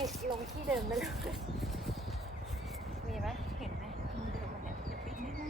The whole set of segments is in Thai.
ให้ลงที่เดิมได้เลยมีไหมเห็นไหมเดิมมันเนี่ยเดี๋ยวปิดไม่ได้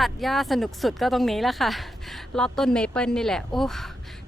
ตัดหญ้าสนุกสุดก็ตรงนี้แหละค่ะ รอบต้นเมเปิลนี่แหละ โอ้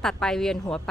ตัดไปเวียนหัวไป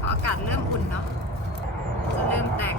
พออากาศเริ่มอุ่นเนาะ จะเริ่มแตก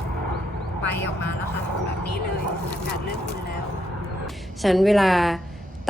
ใบออกมาแล้วค่ะ แบบนี้เลย อากาศเริ่มอุ่นแล้ว ฉันเวลา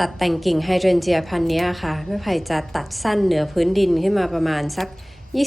ตัดแต่งกิ่งไฮเดรนเจียพันธุ์เนี้ยค่ะแม่ไผ่จะตัดสั้นเหนือพื้นดินขึ้นมาประมาณสัก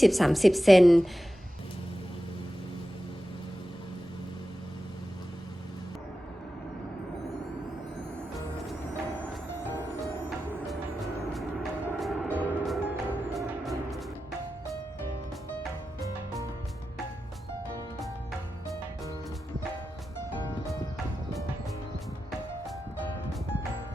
20-30 เซน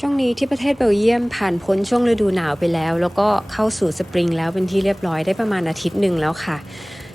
ช่วงนี้ที่ประเทศเบลเยียมผ่านพ้นช่วงฤดูหนาวไปแล้ว แล้วก็เข้าสู่สปริงแล้วเป็นที่เรียบร้อยได้ประมาณอาทิตย์หนึ่งแล้วค่ะ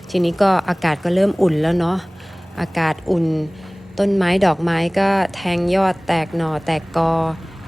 ทีนี้ก็อากาศก็เริ่มอุ่นแล้วเนาะอากาศอุ่น ต้นไม้ดอกไม้ก็แทงยอดแตกหน่อแตกกอ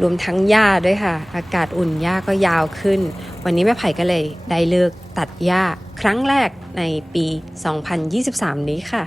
รวมทั้งหญ้าด้วยค่ะ อากาศอุ่นหญ้าก็ยาวขึ้น วันนี้แม่ไผ่ก็เลยได้เลิกตัดหญ้าครั้งแรกในปี 2023 นี้ค่ะ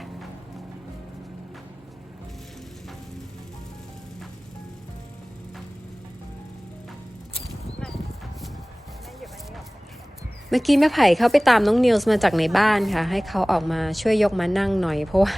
เมื่อกี้แม่ไผ่เขาไปตามน้องนิวส์มาจากในบ้านค่ะ ให้เขาออกมาช่วยยกมานั่งหน่อย เพราะว่า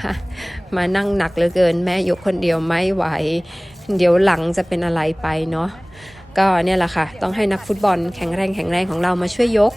มานั่งหนักเหลือเกิน แม่ยกคนเดียวไม่ไหว เดี๋ยวหลังจะเป็นอะไรไปเนาะก็เนี่ยแหละค่ะ ต้องให้นักฟุตบอลแข็งแรงแข็งแรงของเรามาช่วยยก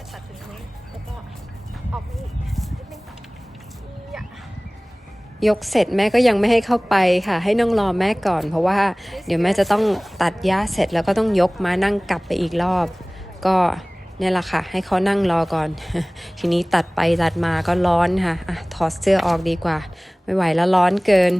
ยกเสร็จแม่ก็ยังไม่ให้เข้าไปค่ะ ให้น้องรอแม่ก่อน เพราะว่าเดี๋ยวแม่จะต้องตัดหญ้าเสร็จแล้วก็ต้องยกมานั่งกลับไปอีกรอบ ก็ เนี่ยแหละค่ะ ให้เขานั่งรอก่อน ทีนี้ตัดไปตัดมาก็ร้อนค่ะอะถอดเสื้อออกดีกว่า ไม่ไหวแล้วร้อนเกิน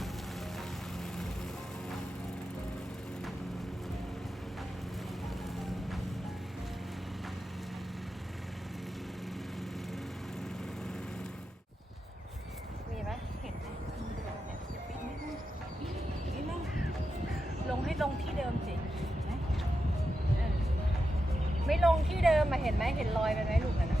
เห็นไหมเห็นรอยไปไหมลูกนั่นน่ะ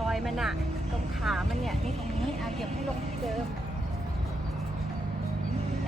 รอยมันอะตรงขามันเนี่ยนี่ตรงนี้อะเก็บให้ลงที่เดิม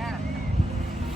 อะ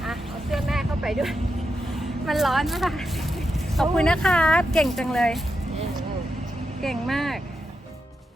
อะเอาเสื้อแม่เข้าไปด้วย มันร้อนมากขอบคุณนะคะเก่งจังเลย เก่งมาก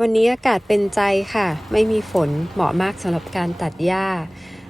วันนี้อากาศเป็นใจค่ะ ไม่มีฝนเหมาะมากสำหรับการตัดหญ้า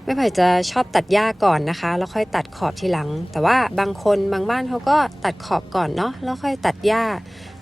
แม่ไผ่จะชอบตัดหญ้าก่อนนะคะ แล้วค่อยตัดขอบทีหลัง แต่ว่าบางคนบางบ้านเขาก็ตัดขอบก่อนเนาะแล้วค่อยตัดหญ้า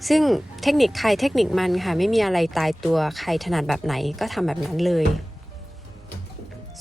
ซึ่งเทคนิคใครเทคนิคมันค่ะ ไม่มีอะไรตายตัวใครถนัดแบบไหนก็ทำแบบนั้นเลย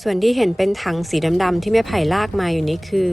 ส่วนที่เห็นเป็นถังสีดำๆที่แม่ไผ่ลากมาอยู่นี้คือ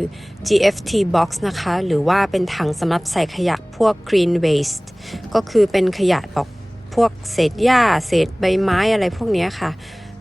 GFT box นะคะ หรือว่าเป็นถังสำหรับใส่ขยะพวก green waste ก็คือเป็นขยะบอกพวกเศษหญ้า เศษใบไม้อะไรพวกนี้ค่ะ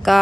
ก็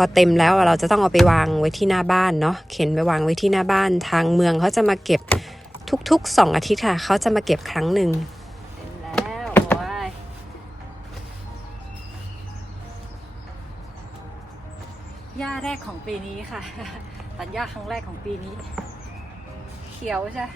อเต็มแล้วเราจะต้องเอาไปวางไว้ที่หน้าบ้านเนาะเข็นไปวางไว้ที่หน้าบ้าน ทางเมืองเขาจะมาเก็บทุกๆ 2 อาทิตย์ค่ะ เขาจะมาเก็บครั้งหนึ่งแล้วโอ้ยหญ้าแรกของปีนี้ค่ะ ตัดหญ้าครั้งแรกของปีนี้ เขียวใช่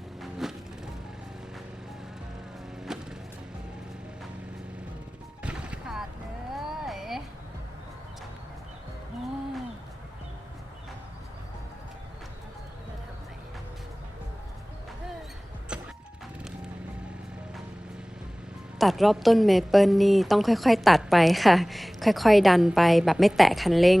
ตัดรอบต้นเมเปิลนี่ต้องค่อยๆ ตัดไปค่ะ ค่อยๆ ดันไปแบบไม่แตะคันเร่ง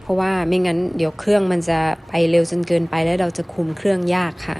เพราะว่าไม่งั้นเดี๋ยวเครื่องมันจะไปเร็วจนเกินไปแล้วเราจะคุมเครื่องยากค่ะ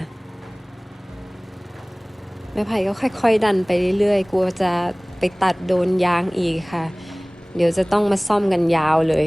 แม่ไผ่ก็ค่อย ๆ ดันไปเรื่อยๆ กลัวจะไปตัดโดนยางอีกค่ะ เดี๋ยวจะต้องมาซ่อมกันยาวเลย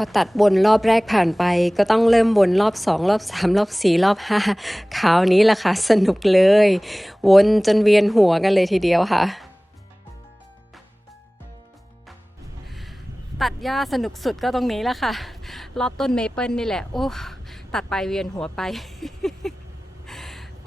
พอตัดบนรอบแรกผ่านไป ก็ต้องเริ่มบนรอบสองรอบสามรอบสี่รอบห้าคราวนี้ล่ะค่ะสนุกเลย วนจนเวียนหัวกันเลยทีเดียวค่ะ ตัดหญ้าสนุกสุดก็ตรงนี้แหละค่ะ รอบต้นเมเปิลนี่แหละ โอ้ ตัดไปเวียนหัวไป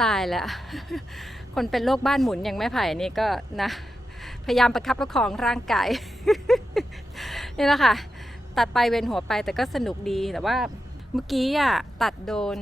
ตายแล้วคนเป็นโรคบ้านหมุนอย่างแม่ไผ่นี่ก็นะ พยายามประคับประคองร่างกาย นี่แหละค่ะ ตัดไปเวียนหัวไปแต่ก็สนุกดีแต่ว่าเมื่อกี้อะตัดโดน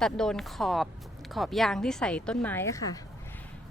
ตัดโดนขอบขอบยางที่ใส่ต้นไม้ค่ะ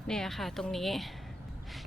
เนี่ยค่ะ ตรงนี้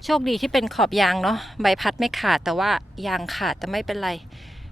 โชคดีที่เป็นขอบยางเนาะใบพัดไม่ขาดแต่ว่ายางขาดแต่ไม่เป็นไร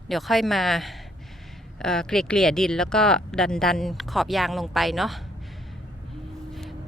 เดี๋ยวค่อยมาเกลี่ยเกลี่ยดินแล้วก็ดันดันขอบยางลงไปเนาะ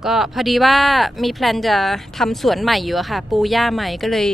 ก็พอดีว่ามีแพลนจะทำสวนใหม่อยู่ค่ะ ปูหญ้าใหม่ก็เลย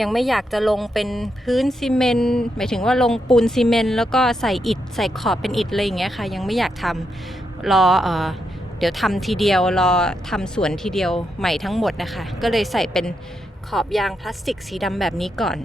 ยังไม่อยากจะลงเป็นพื้นซีเมนต์หมายถึงว่าลงปูนซีเมนต์แล้วก็ใส่อิฐใส่ขอบเป็นอิฐอะไรอย่างเงี้ยค่ะ ยังไม่อยากทำรอเออเดี๋ยวทำทีเดียวรอทำสวนทีเดียวใหม่ทั้งหมดนะคะ ก็เลยใส่เป็นขอบยางพลาสติกสีดำแบบนี้ก่อน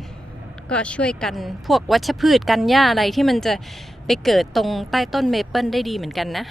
ก็ช่วยกันพวกวัชพืชกันหญ้าอะไรที่มันจะไปเกิดตรงใต้ต้นเมเปิลได้ดีเหมือนกันนะ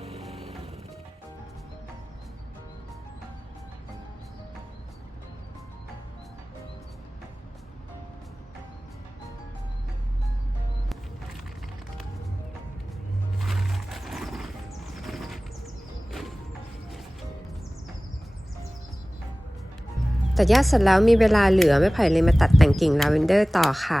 ตัดหญ้าเสร็จแล้วมีเวลาเหลือแม่ไผ่เลยมาตัดแต่งกิ่งลาเวนเดอร์ต่อค่ะ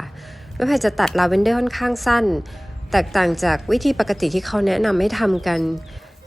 แม่ไผ่จะตัดลาเวนเดอร์ค่อนข้างสั้น แตกต่างจากวิธีปกติที่เขาแนะนำให้ทำกัน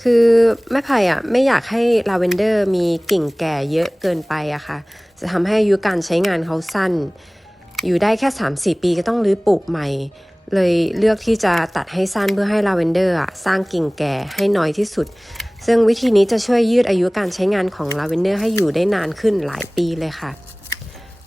คือแม่ไผ่อะไม่อยากให้ลาเวนเดอร์มีกิ่งแก่เยอะเกินไปอะค่ะ จะทำให้อายุการใช้งานเขาสั้น อยู่ได้แค่ 3-4 ปีก็ต้องรื้อปลูกใหม่ เลยเลือกที่จะตัดให้สั้นเพื่อให้ลาเวนเดอร์อะสร้างกิ่งแก่ให้น้อยที่สุด ซึ่งวิธีนี้จะช่วยยืดอายุการใช้งานของลาเวนเดอร์ให้อยู่ได้นานขึ้นหลายปีเลยค่ะ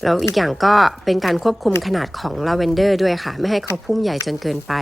แล้วอีกอย่างก็เป็นการควบคุมขนาดของลาเวนเดอร์ด้วยค่ะ ไม่ให้เขาพุ่มใหญ่จนเกินไป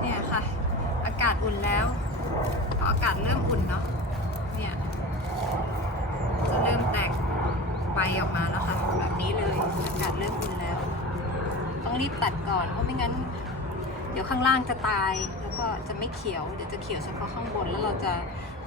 เนี่ยค่ะ อากาศอุ่นแล้วพออากาศเริ่มอุ่นเนาะเนี่ยจะเริ่มแตกใบออกมาแล้วค่ะ แบบนี้เลยอากาศเริ่มอุ่นแล้ว ต้องรีบตัดก่อนเพราะไม่งั้น เดี๋ยวข้างล่างจะตาย แล้วก็จะไม่เขียว เดี๋ยวจะเขียวเฉพาะข้างบน แล้วเราจะ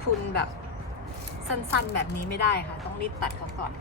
พุนแบบสั้นๆแบบนี้ไม่ได้ค่ะ ต้องรีบตัดเขาก่อน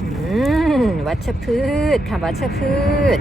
อืมวัชพืชค่ะวัชพืช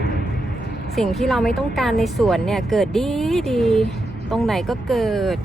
สิ่งที่เราไม่ต้องการในสวนเนี่ย เกิดดีดี ตรงไหนก็เกิด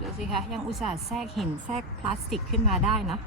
ดูสิคะยังอุตส่าห์แทรกหินแทรกพลาสติกขึ้นมาได้นะ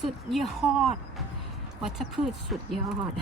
สุดยอด วัชพืชสุดยอด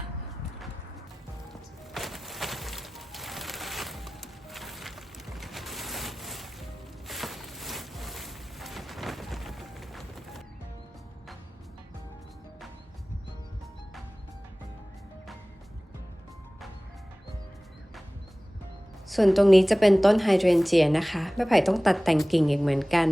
ส่วนตรงนี้จะเป็นต้นไฮเดรนเจียนะคะแม่ไผ่ต้องตัดแต่งกิ่งอีกเหมือนกัน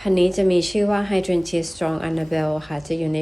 พันนี้จะมีชื่อว่า Hydrangea Strong Annabelle ค่ะ จะอยู่ใน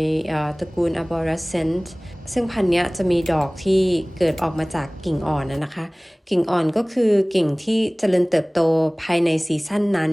ตระกูล Arborescent ซึ่งพันนี้จะมีดอกที่เกิดออกมาจากกิ่งอ่อนนะคะ กิ่งอ่อนก็คือกิ่งที่เจริญเติบโตภายในซีซั่นนั้น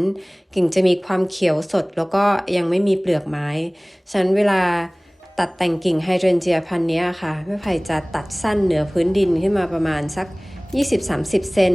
กิ่งจะมีความเขียวสดแล้วก็ยังไม่มีเปลือกไม้ ฉะนั้นเวลาตัดแต่งกิ่งไฮเดรนเจียพันนี้ค่ะแม่ไผ่จะตัดสั้นเหนือพื้นดินขึ้นมาประมาณสัก 20-30 เซน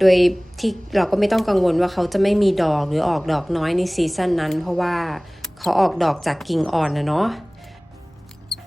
โดยที่เราก็ไม่ต้องกังวลว่าเขาจะไม่มีดอกหรือออกดอกน้อยในซีซั่นนั้น เพราะว่าเขาออกดอกจากกิ่งอ่อนนะเนาะ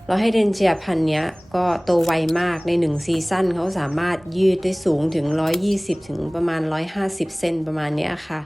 แล้วให้เดนเจียพันเนี้ยก็โตไวมากในหนึ่งซีซั่นเขาสามารถยืดได้สูงถึง 120 ถึงประมาณ 150 เซนประมาณเนี้ยค่ะ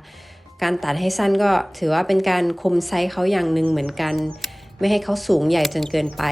การตัดให้สั้นก็ถือว่าเป็นการคุมไซส์เขาอย่างหนึ่งเหมือนกัน ไม่ให้เขาสูงใหญ่จนเกินไป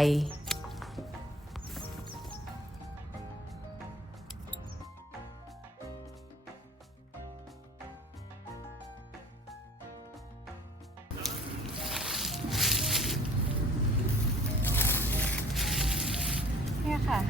เนี่ยค่ะ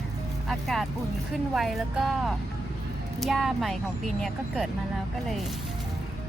อากาศอุ่นขึ้นไวแล้วก็หญ้าใหม่ของปีนี้ก็เกิดมาแล้วก็เลย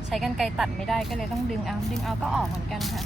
ใช้กันไกรตัดไม่ได้ก็เลยต้องดึงเอาดึงเอาก็ออกเหมือนกันค่ะ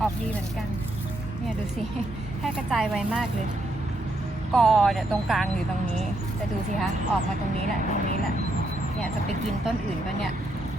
ออกดีเหมือนกัน เนี่ยดูสิแค่กระจายไวมากเลยกอเนี่ยตรงกลางอยู่ตรงนี้แต่ดูสิคะออกมาตรงนี้แหละตรงนี้แหละเนี่ยจะไปกินต้นอื่นก็เนี่ย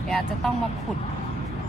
เดี๋ยวจะต้องมาขุด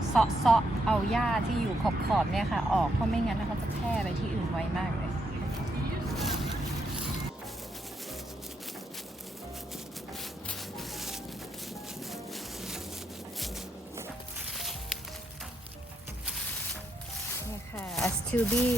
เซาะเซาะเอาหญ้าที่อยู่ขอบขอบเนี่ยค่ะ ออกเพราะไม่งั้นเขาจะแพร่ไปที่อื่นไวมากเลย ค่ะอัสทิลบี้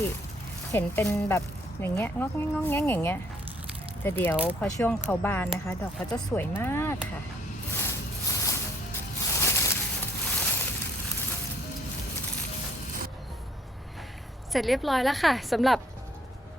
เห็นเป็นแบบอย่างเงี้ยงอกแงงอกแงกอย่างเงี้ยแต่เดี๋ยวพอช่วงเขาบานนะคะ ดอกเขาจะสวยมากค่ะเสร็จเรียบร้อยแล้วค่ะสำหรับ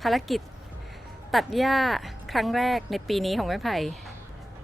ภารกิจตัดหญ้าครั้งแรกในปีนี้ของแม่ไผ่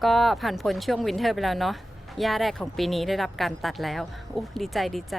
ก็ผ่านพ้นช่วงวินเทอร์ไปแล้วเนาะหญ้าแรกของปีนี้ได้รับการตัดแล้วอู้ดีใจดีใจ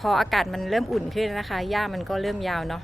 พออากาศมันเริ่มอุ่นขึ้นนะคะ หญ้ามันก็เริ่มยาวเนาะ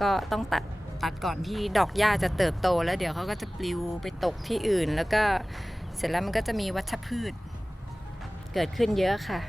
ก็ต้องตัดตัดก่อนที่ดอกหญ้าจะเติบโต แล้วเดี๋ยวเขาก็จะปลิวไปตกที่อื่น แล้วก็เสร็จแล้วมันก็จะมีวัชพืช เกิดขึ้นเยอะค่ะ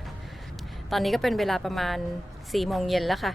ตอนนี้ก็เป็นเวลาประมาณ4ี่โมงเย็นแล้วค่ะ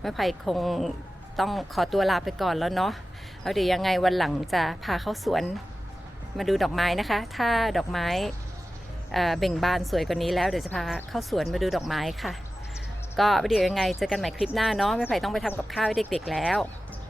แม่ไผ่คงต้องขอตัวลาไปก่อนแล้วเนาะแล้วเดี๋ยวยังไงวันหลังจะพาเข้าสวนมาดูดอกไม้นะคะ ถ้าดอกไม้เอ่อเบ่งบานสวยกว่านี้แล้วเดี๋ยวจะพาเข้าสวนมาดูดอกไม้ค่ะ ก็เดี๋ยวยังไงเจอกันใหม่คลิปหน้าเนาะไม่ไผ่ต้องไปทำกับข้าวให้เด็ก ๆ แล้ว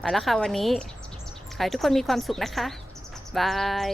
ไปแล้วค่ะวันนี้ขอให้ทุกคนมีความสุขนะคะบาย